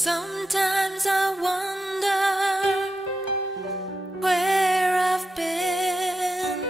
Sometimes I wonder where I've been,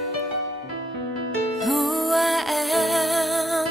who I am,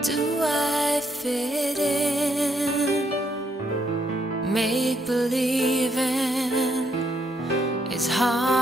do I fit in? Make believing it's hard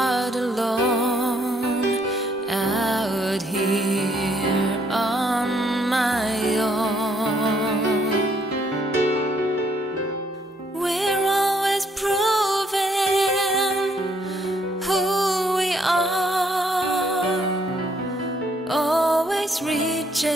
reaching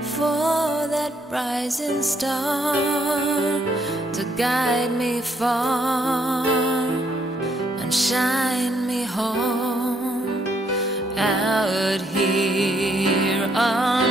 for that rising star to guide me far and shine me home out here on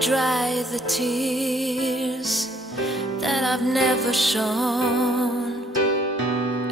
dry the tears that I've never shown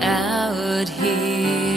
out here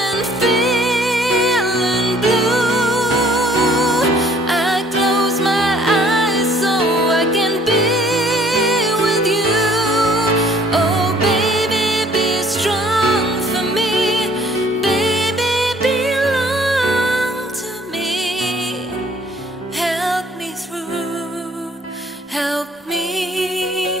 help me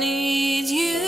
need you.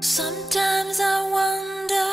Sometimes I wonder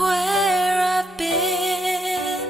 where I've been,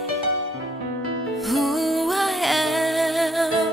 who I am,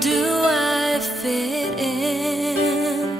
do I fit in?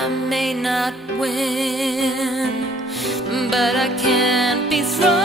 I may not win, but I can't be thrown